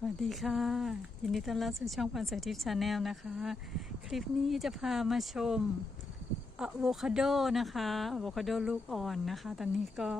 สวัสดีค่ะ ยินดีต้อนรับสู่ช่องพันสายทิพย์ชาแนลนะคะ คลิปนี้จะพามาชมอะโวคาโดนะคะอะโวคาโดลูกอ่อนนะคะ ตอนนี้ก็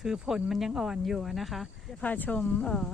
คือผลมันยังอ่อนอยู่นะคะ จะพาชมเอ่อ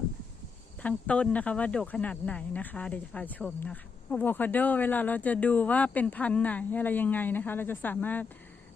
ทั้งต้นนะคะว่าดกขนาดไหนนะคะ เดี๋ยวจะพาชมนะคะอะโวคาโดเวลาเราจะดูว่าเป็นพันธุ์ไหนอะไรยังไงนะคะ เราจะสามารถ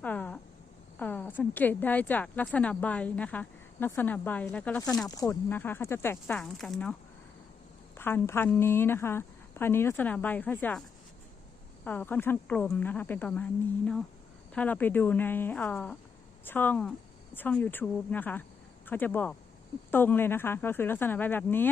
เอ่อเอ่อสังเกตได้จากลักษณะใบนะคะ ลักษณะใบแล้วก็ลักษณะผลนะคะเขาจะแตกต่างกันเนาะ พันธุ์พันนี้นะคะ พันธุ์นี้ลักษณะใบเขาจะค่อนข้างกลมนะคะ เป็นประมาณนี้เนาะถ้าเราไปดูในช่องช่อง YouTube นะคะเขาจะบอกตรงเลยนะคะ ก็คือลักษณะใบแบบนี้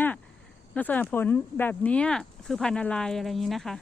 ลักษณะผลแบบนี้คือพันธุ์อะไรอะไรอย่างนี้นะคะ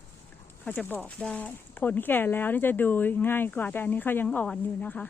เขาจะบอกได้ ผลแก่แล้วนี่จะดูง่ายกว่า แต่อันนี้เขายังอ่อนอยู่นะคะ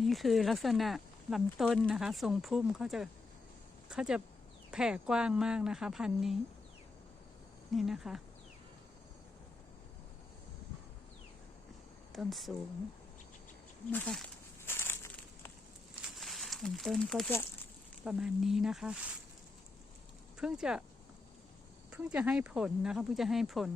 นี่คือลักษณะลำต้นนะคะ ทรงพุ่มเขาจะเขาจะ แผ่กว้างมากนะคะ พันนี้ นี่นะคะ ต้นสูงนะคะลำต้นก็จะประมาณนี้นะคะ เพิ่งจะเพิ่งจะให้ผลนะคะเพิ่งจะให้ผล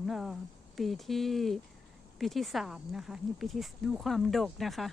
ปีที่ปีที่สามนะคะ นี่ปีที่ดูความดกนะคะ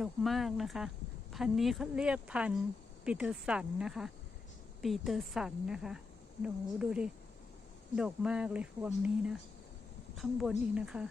ดกมากนะคะ พันนี้เขาเรียกพันปีเตอร์สันนะคะ ปีเตอร์สันนะคะโหนูดูดิ ดกมากเลยพวงนี้นะ ข้างบนอีกนะคะ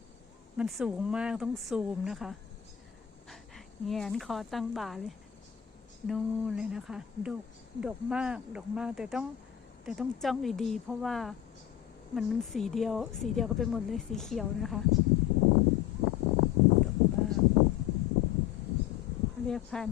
มันสูงมากต้องซูมนะคะ แงนคอตั้งบ่าเลย นู่นเลยนะคะ ดก ดกมาก ดกมาก แต่ต้อง แต่ต้องจ้องดีๆ เพราะว่ามันมันสีเดียว สีเดียวก็เป็นหมดเลย สีเขียวนะคะดกมากเรียกพัน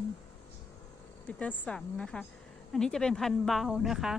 ปีเตอร์สันนะคะ อันนี้จะเป็นพันเบานะคะ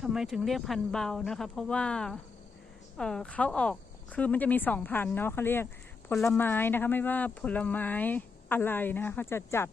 ทำไมถึงเรียกพันเบานะคะ เพราะว่าเเขาออกคือมันจะมีสองพันเนาะเขาเรียกผลไม้นะคะ ไม่ว่าผลไม้อะไรนะคะเขาจะจัด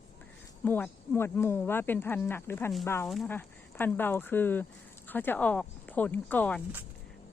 หมวดหมวดหมู่ว่าเป็นพันหนักหรือพันเบานะคะ พันเบาคือเขาจะออกผลก่อน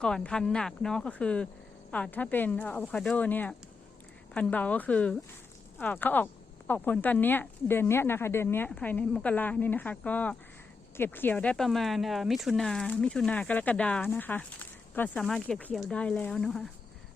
ก่อนพันหนักเนาะก็คืออถ้าเป็นอะโวคาโดเนี่ยพันเบาก็คืออเขาออก ออกผลตอนเนี้ยเดือนเนี้ยนะคะ เดือนเนี้ยภายในมกรานี่นะคะ ก็เก็บเกี่ยวได้ประมาณมิถุนา มิถุนากรกฎานะคะ ก็สามารถเก็บเกี่ยวได้แล้วเนาะคะ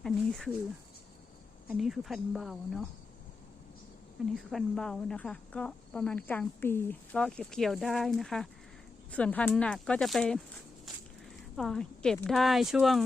อันนี้คือ อันนี้คือพันธุ์เบาเนาะ อันนี้คือพันธุ์เบานะคะ ก็ประมาณกลางปีก็เก็บเกี่ยวได้นะคะ ส่วนพันธุ์หนักก็จะไปเเก็บได้ช่วง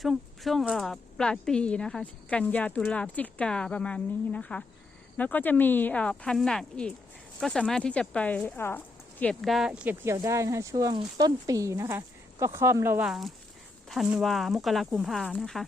ช่วงช่วงปลายปีนะคะ กันยาตุลาพฤศจิกาประมาณนี้นะคะ แล้วก็จะมีพันธุ์หนักอีก ก็สามารถที่จะไปเก็บได้เก็บเกี่ยวได้นะคะช่วงต้นปีนะคะ ก็ค่อมระหว่างธันวามกรากุมภานะคะ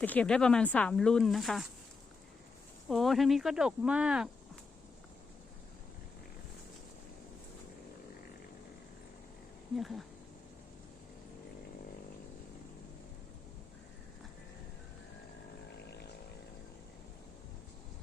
จะเก็บได้ประมาณสามรุ่นนะคะ โอ้ทั้งนี้ก็ดกมากเนี่ยค่ะ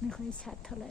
ไม่ค่อยชัดเท่าไหร่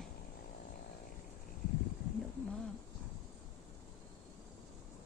ดกมากอะ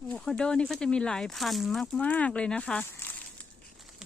โวคาโดนี่ก็จะมีหลายพันธุ์มาก ๆ เลยนะคะ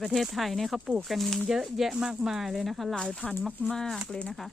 ประเทศไทยเนี่ยเขาปลูกกันเยอะแยะมากมายเลยนะคะ หลายพันธุ์มาก ๆ เลยนะคะ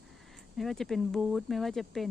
ไม่ว่าจะเป็นบูธไม่ว่าจะเป็น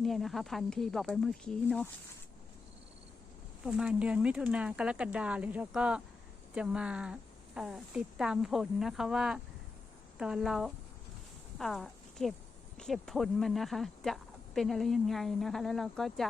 เนี่ยนะคะ พันธุ์ที่บอกไปเมื่อกี้เนาะประมาณเดือนมิถุนากรกฎาเลยแล้วก็จะมาติดตามผลนะคะว่าตอนเรา เก็บเก็บผลมันนะคะ จะเป็นอะไรยังไงนะคะ แล้วเราก็จะ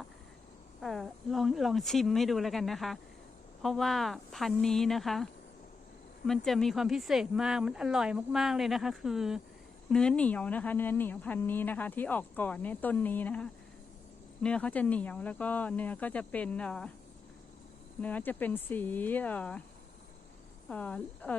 ออลองลองชิมให้ดูแล้วกันนะคะ เพราะว่าพันธุ์นี้นะคะ มันจะมีความพิเศษมากมันอร่อยมากๆเลยนะคะ คือเนื้อเหนียวนะคะ เนื้อเหนียวพันธุ์นี้นะคะ ที่ออกก่อนเนี่ยต้นนี้นะคะ เนื้อเขาจะเหนียวแล้วก็เนื้อก็จะเป็นเนื้อจะเป็นสีเ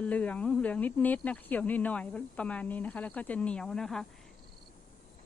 เหลืองเหลืองนิดๆนะเขียวนิดหน่อยๆประมาณนี้นะคะ แล้วก็จะเหนียวนะคะ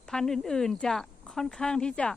พันธุ์อื่นๆจะค่อนข้างที่จะ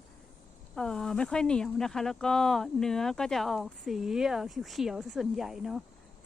ไม่ค่อยเหนียวนะคะ แล้วก็เนื้อก็จะออกสีเขียวๆส่วนใหญ่เนาะ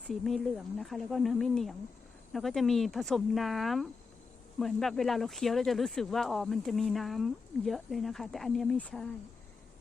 สีไม่เหลืองนะคะ แล้วก็เนื้อไม่เหนียว แล้วก็จะมีผสมน้ำเหมือนแบบเวลาเราเคี้ยวเราจะรู้สึกว่าอ๋อมันจะมีน้ำเยอะเลยนะคะ แต่อันนี้ไม่ใช่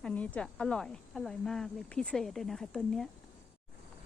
อันนี้จะอร่อยอร่อยมากเลยพิเศษเลยนะคะต้นเนี้ย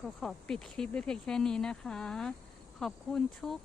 ก็ขอปิดคลิปไว้เพียงแค่นี้นะคะ ขอบคุณทุก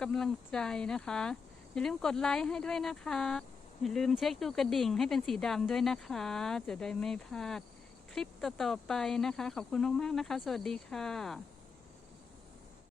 กำลังใจนะคะ อย่าลืมกดไลค์ให้ด้วยนะคะ อย่าลืมเช็คดูกระดิ่งให้เป็นสีดำด้วยนะคะ จะได้ไม่พลาดคลิปต่อๆไปนะคะ ขอบคุณมากๆนะคะ สวัสดีค่ะ